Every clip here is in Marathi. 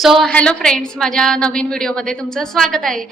सो हॅलो फ्रेंड्स माझ्या नवीन व्हिडिओमध्ये तुमचं स्वागत आहे.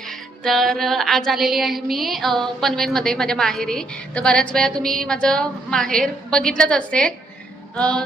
तर आज आलेली आहे मी पनवेलमध्ये माझ्या माहेरी. तर बऱ्याच वेळा तुम्ही माझं माहेर बघितलंच असेल.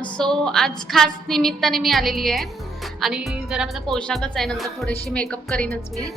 सो आज खास निमित्ताने मी आलेली आहे. आणि जरा माझा पोशाखच आहे नंतर थोडीशी मेकअप करीनच मी.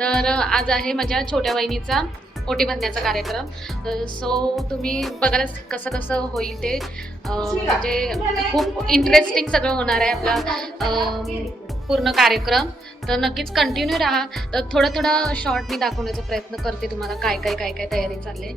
तर आज आहे माझ्या छोट्या वहिनीचा ओटी बंधण्याचा कार्यक्रम. सो तुम्ही बघायला कसं कसं होईल ते. म्हणजे खूप इंटरेस्टिंग सगळं होणार आहे आपला. पूर्ण कार्यक्रम. तर नक्कीच कंटिन्यू राहा. तर थोडं थोडं शॉर्ट मी दाखवण्याचा प्रयत्न करते तुम्हाला काय काय काय काय तयारी चालली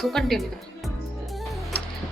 सो कंटिन्यू राहा.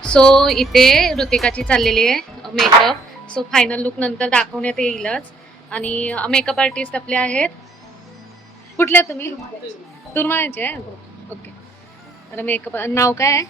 सो इथे ऋतिकाची चाललेली आहे मेकअप सो फायनल लुक नंतर दाखवण्यात येईलच. आणि मेकअप आर्टिस्ट आपले आहेत. कुठल्या तुम्ही? तुरमाळ्याचे आहे? ओके. तर मेकअप नाव काय आहे?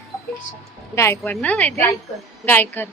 गायकवाड ना इथे? गायकर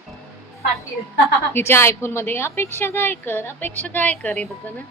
हिच्या आयफोनमध्ये अपेक्षा गायकर अपेक्षा गायकर येत होतं ना.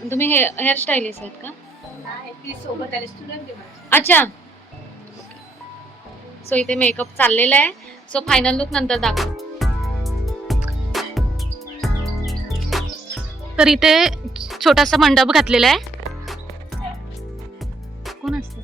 आणि तुम्ही हे हेअरस्टाईलिस्ट आहेत का? अच्छा. सो इथे मेकअप चाललेला आहे. सो फायनल लुक नंतर दाखव. तर इथे छोटासा मंडप घातलेला आहे. कोण असते?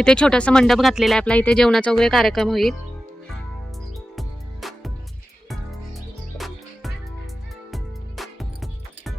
इथे छोटासा मंडप घातलेला आहे आपला. इथे जेवणाचा वगैरे कार्यक्रम होईल.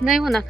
नाही होणार.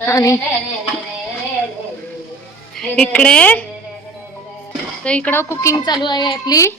आणि इकडे? तर इकडं कुकिंग चालू आहे आपली.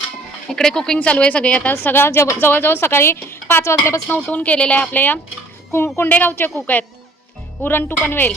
इकडे कुकिंग चालू आहे सगळी. आता सगळा जव जवळजवळ सकाळी पाच वाजल्यापासून उठून केलेलं आहे आपल्या या कु कुंडेगावचे कुक आहेत. उरण टू पनवेल.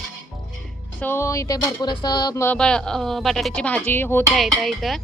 सो इथे भरपूर असं ब- बटाट्याची भाजी होत आहे इथं इथं.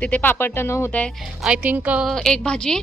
तिथे पापड टन होत आहे आय थिंक एक भाजी.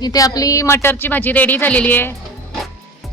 इथे आपली मटरची भाजी रेडी झालेली आहे.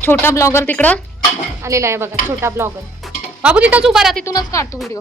छोटा ब्लॉगर तिकडं. आलेला आहे बघा छोटा ब्लॉगर. बाबू तिथंच उभा राहा तिथूनच काढतो व्हिडिओ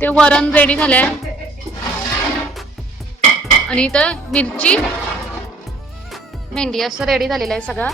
ते वरण रेडी झालंय. आणि इथं मिरची. मेंढी असं रेडी झालेलं आहे सगळं.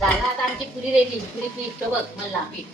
झाला आता आमची पुरी रेडी. पुरी पीठ बघ मला पीठ.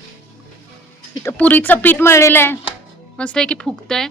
इथं पुरीचं पीठ मळलेलं आहे. मस्त आहे की फुगतंय.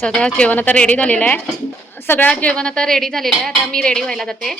सगळं जेवण आता रेडी झालेलं आहे. सगळं जेवण आता रेडी झालेलं आहे. आता मी रेडी व्हायला जाते.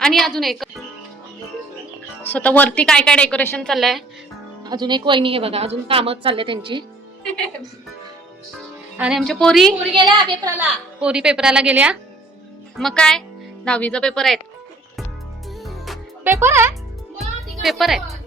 आणि अजून एक. स्वतः वरती काय काय डेकोरेशन चाललंय? अजून एक वहिनी आहे बघा. अजून कामच चालले त्यांची. आणि आमच्या पोरी? पुरी गेल्या पेपराला. पोरी पेपराला गेल्या. मग काय? दहावीचा पेपर आहे पेपर आहे? पेपर आहे.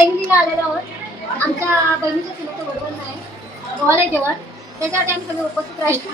दैनंदिन आलेलो आहोत. आमच्या बहिणीच्या चुलीचं बरोबर नाही. गोवाला जेवण त्याच्यासाठी आम्ही सगळे उपस्थित राहिलो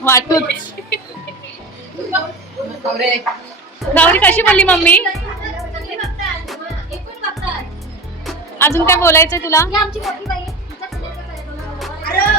वाटून गौरी कशी बोलली मम्मी. अजून काय बोलायचंय तुला? ही आहे.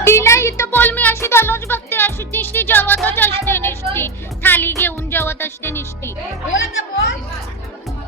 तिला इथं बोल मी अशी दररोज बघते अशी निष्ठी जेवतच असते निष्ठी थाली घेऊन जेवत असते निष्ठी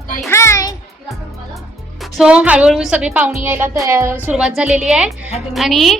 हाय सो हळूहळू सगळी पाहुणी यायला तया- सुरुवात झालेली आहे. आणि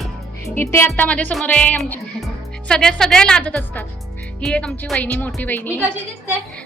इथे आता माझ्यासमोर आहे आमची सगळ्या सगळ्या लाजत असतात. ही एक आमची वहिनी मोठी वहिनी.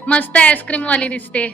मस्त आईस्क्रीम वाली दिसते.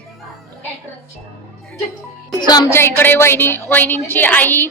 सो आमच्या इकडे वहिनी वहिनींची आई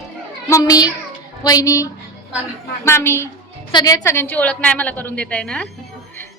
मम्मी वहिनी मामी सगळ्यात सगळ्यांची ओळख नाही मला करून देत आहे ना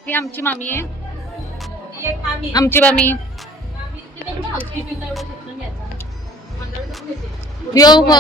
ही आमची मामी आहे. आमची मामी. यो हो.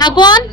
हा कोण?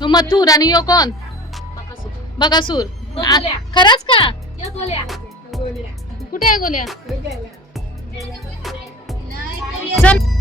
यो मथुर आणि यो कोण? बघा सूर खरंच का? कुठे आहे गोल्या. चल.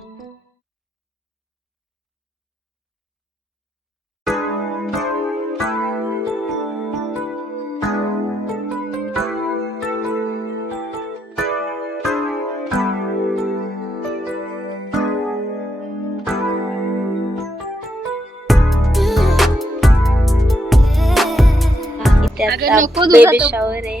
बेबी. शॉवर आहे.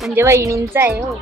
म्हणजे वहिनींचा आहे हो.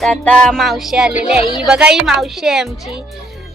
तर आता मावशी आलेली आहे. ही बघा ही मावशी आहे आमची.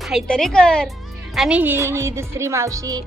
काहीतरी कर. आणि ही ही दुसरी मावशी.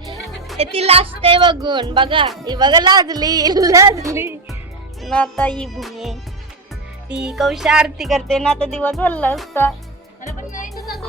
ती लाजते बघून. बघा ही बघा लाजली लाजली. ना आता ही भूमी ती कौशा आरती करते ना आता दिवस वल्ला असता.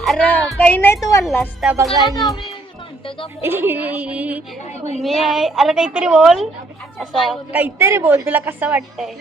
अरे काही नाही तो वल्ला असता बघा. भूमी आहे. अरे काहीतरी बोल. असं. काहीतरी बोल तुला कसं वाटतंय?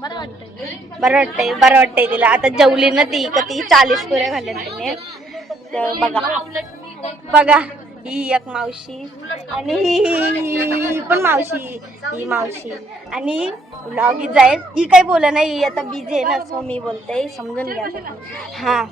बरं वाटतंय. बरं वाटतंय तिला. आता जेवली ना ती का ती चाळीस पुऱ्या तिने. तर बघा. बघा. ही एक मावशी आणि ही ही- पण मावशी ही मावशी. आणि ब्लॉग जाईल. ही काही बोला नाही आता बिझी आहे ना सो मी बोलते समजून घ्या. हां हा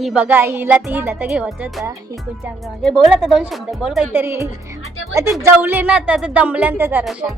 ही बघा हिला तर हिला तर घेवायचं होता. ही खूप म्हणजे बोल आता दोन शब्द बोल काहीतरी. ते जवले ना आता ते ना त्या जराशा.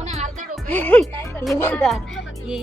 ही बघा. ही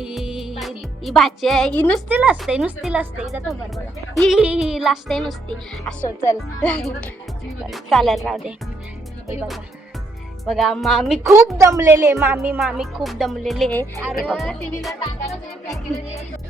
ही भाची आहे. ही नुसती लाजते नुसती लाजते. हिचा तो बरोबर ही ही ही लाजते नुसती. असं चल. चालेल राहू दे. हे बघा. बघा मामी खूप दमलेले मामी मामी खूप दमलेले.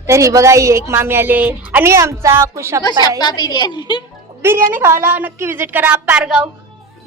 तर बघा ही एक मामी आले आणि आमचा कुशाप्पा. बिर्याणी. बिर्याणी खावायला नक्की विजिट करा पारगाव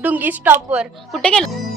डुंगी स्टॉप वर. कुठे गेलो?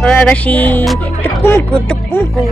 कशी कुंकू कुंकू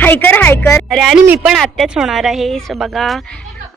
हायकर हायकर. अरे आणि मी पण आत्याच होणार आहे. सो बघा.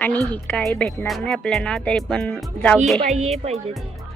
आणि ही काय भेटणार नाही आपल्याला तरी पण जाऊ दे. पाहिजे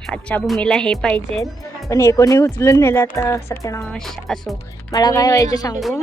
आजच्या भूमीला हे पाहिजेत. पण हे कोणी उचलून नेलं तर सत्यनाश असो. मला काय व्हायचे सांगू?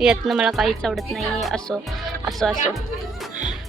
यातनं मला काहीच आवडत नाही. असो असो असो.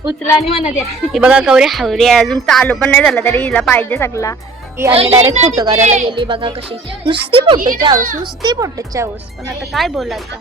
उचला आणि म्हणा द्या. बघा कवरे हावरी अजून चालू पण नाही झाला तरी हिला पाहिजे सगळा. ही आणि डायरेक्ट फोटो करायला गेली बघा कशी. नुसती फोटोची हाऊस नुसती फोटोची हाऊस. पण आता काय बोलायचं?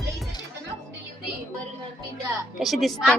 कशी दिसते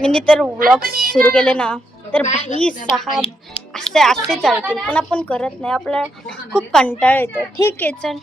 मी मी तर व्लॉग सुरू केले ना तर भाई साहेब असे असे चालतील. पण आपण करत नाही. आपला खूप कंटाळ येतो ठीक आहे चल.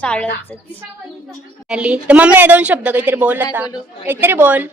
चालतच. आली तर मम्मी दोन शब्द काहीतरी बोल आता. काहीतरी बोल.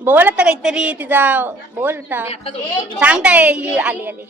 बोल आता काहीतरी तिचा बोल आता सांगताय ही आली आली.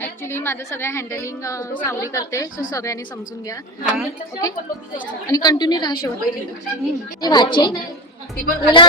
ऍक्च्युली माझं सगळं हँडलिंग सावली करते सो सगळ्यांनी समजून घ्या. ओके आणि कंटिन्यू राहा शेवटी. मला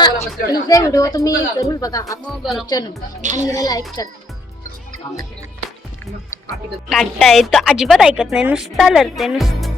व्हिडिओ तुम्ही जरूर बघा आपण आणि हिला लाईक करा. काढताय तो अजिबात ऐकत नाही नुसता लढते नुसतं.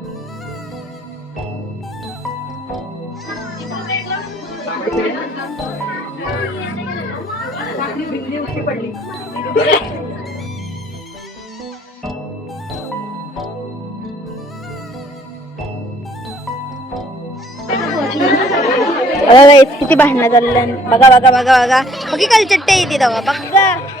बघा किती भांडणं चाललं बघा बघा बघा. बघा बघी काल चट्टे येते तेव्हा बघा.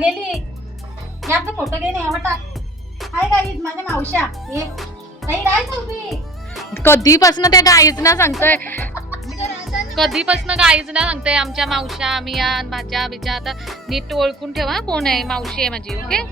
गेली. जास्त फोटो घे नाही आवडता. हाय गाईज माझ्या मावश्या. हे ताई काय उभी कधीपासून त्या गाईच ना सांगतोय कधीपासून गाईच ना सांगतोय? आमच्या मावशा मिया भाच्या बिच्या. आता नीट ओळखून ठेवा कोण आहे मावशी आहे माझी ओके?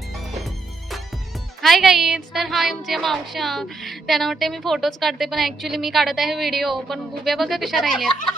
हाय गाईज तर हाय आमच्या मावशा त्यांना वाटते मी फोटोज काढते पण ऍक्च्युली मी काढत आहे व्हिडिओ पण उभ्या बघा कशा राहिल्यात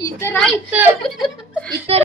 इथं. इथं.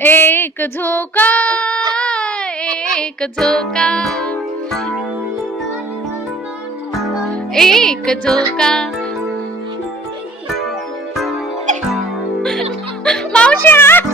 एक झोका एक झोका एक झोका मावशी हास.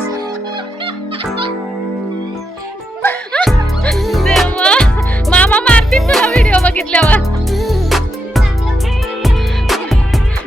मारतील तुला व्हिडिओ बघितल्यावर.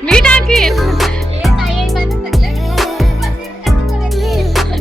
मी टाकीन.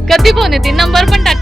कधी फोन येते? नंबर पण टाकते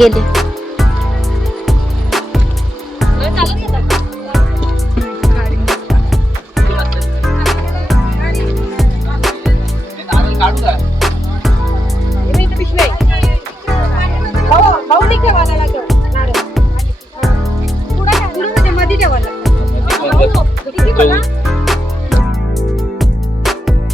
गेले